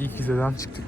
İlk vizeden çıktık.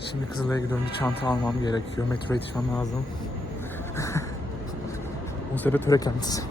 Şimdi Kızılay'a gidiyorum. Bir çanta almam gerekiyor. Metroya yetişmem lazım. o sebep öyle kendisi.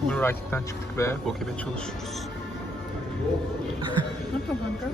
Writing'den çıktık ve Bokeh'de çalışıyoruz. Ne kanka?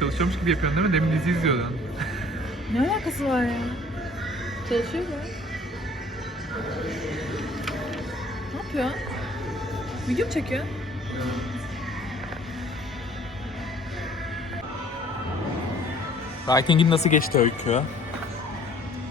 Çalışıyormuş gibi yapıyorsun değil mi? Demin dizi izliyordun. Ne alakası var ya? Çalışıyor mu? Ne yapıyorsun? Video mu çekiyorsun? Writing'in nasıl geçti öykü?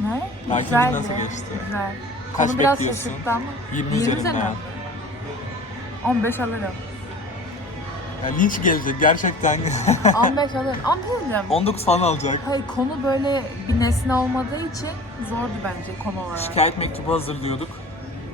Ne? Güzeldi. nasıl geçti? Güzel. Kaç Konu biraz bekliyorsun? şaşırttı ama. 20 20 üzerinden. üzerinden. 15 alırım. Ya linç gelecek gerçekten. 15 alırım. Ama bir şey diyeceğim. 19 falan alacak. Hayır konu böyle bir nesne olmadığı için zordu bence konu olarak. Şikayet mektubu hazırlıyorduk.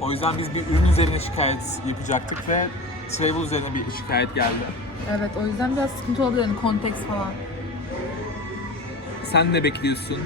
O yüzden biz bir ürün üzerine şikayet yapacaktık ve travel üzerine bir şikayet geldi. Evet o yüzden biraz sıkıntı oluyor yani konteks falan. Sen ne bekliyorsun?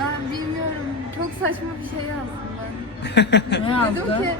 Ben bilmiyorum. Çok saçma bir şey yazdım ben. Ne Dedim yazdı? ki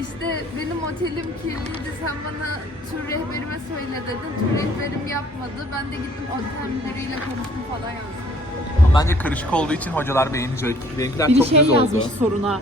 işte benim otelim kirliydi sen bana tur rehberime söyle dedin. Tur rehberim yapmadı. Ben de gittim otel müdürüyle konuştum falan yazdım. Bence karışık olduğu için hocalar beğenecek. Benimkiler Biri çok şey düz yazmış oldu. soruna.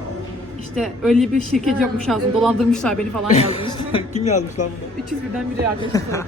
İşte öyle bir şirket yokmuş yazdım. Dolandırmışlar beni falan yazmış. Kim yazmış lan bunu? 300 birden biri arkadaşlar.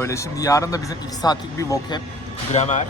Öyle şimdi yarın da bizim 2 saatlik bir vocab, gramer,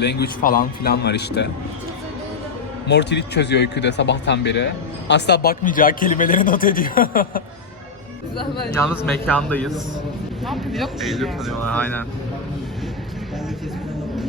language falan filan var işte. Mortilik çözüyor öyküde sabahtan beri. Asla bakmayacağı kelimeleri not ediyor. Yalnız mekandayız. Ne yapıyor? Yok? Eylül tanıyorlar aynen.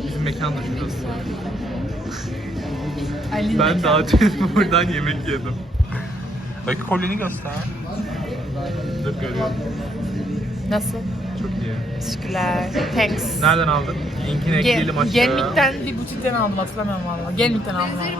Bizim mekan da şurası. Ben daha dün buradan yemek yedim. Öykü kolyeni göster. Dur görüyorum. Nasıl? Çok iyi. Teşekkürler. Thanks. Nereden aldın? Linkini ekleyelim aşağıya. Gelmik'ten bir butikten aldım hatırlamıyorum valla. Gelmik'ten aldım Benzeri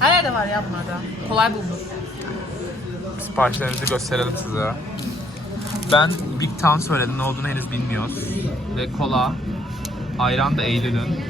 Her yerde var ya bunlarda. Kolay bulunur. Siparişlerimizi gösterelim size. Ben Big Town söyledim. Ne olduğunu henüz bilmiyoruz. Ve kola. Ayran da Eylül'ün.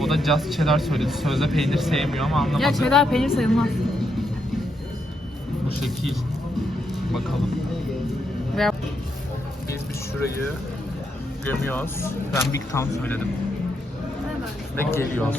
O da Just Cheddar söyledi. Sözde peynir sevmiyor ama anlamadım. Ya cheddar peynir sayılmaz. Bu şekil. Bakalım. Ve Biz bir şurayı gömüyoruz. Ben Big Town söyledim. Ve geliyoruz.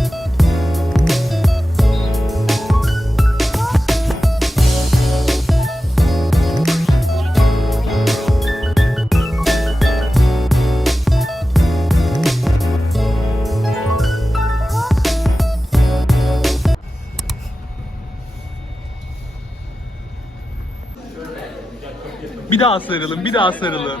Bir daha sarılın, bir daha sarılın.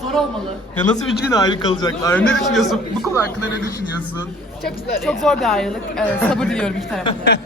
zor olmalı. Ya nasıl üç gün ayrı kalacaklar? Ne düşünüyorsun? Bu konu hakkında ne düşünüyorsun? Çok zor bir ayrılık. Ee, sabır diliyorum iki tarafa.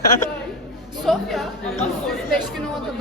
Sofya. 5 gün o odada.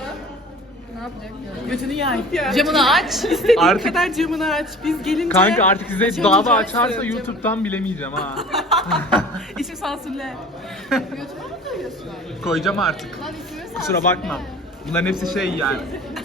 Ne yapacak? Götünü yay. Camını aç. İstediğin Artık- kadar camını aç. Biz gelince... Kanka artık size Açamayacağız dava açarsa canım. YouTube'dan bilemeyeceğim ha. İsim sansürle. Koyacağım artık. Lan ismi Kusura bakma. Bunların hepsi şey yani.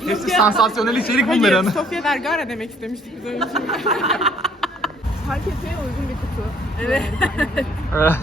Hepsi sansasyonel içerik bunların. Hayır, Sofya Vergara demek istemiştik biz öyle bir şey. Park etmeye uygun bir kutu. Evet.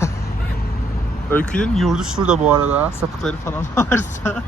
Öykünün yurdu şurada bu arada. Sapıkları falan varsa.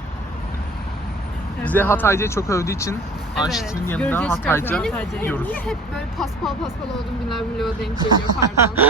Bize Hatayca'yı çok övdüğü için Anşit'in yanına Hatayca'yı. yiyoruz. Niye hep böyle paspal paspal olduğum günler vloga denk geliyor pardon.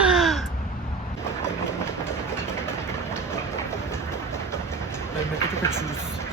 Memlekete kaçıyoruz.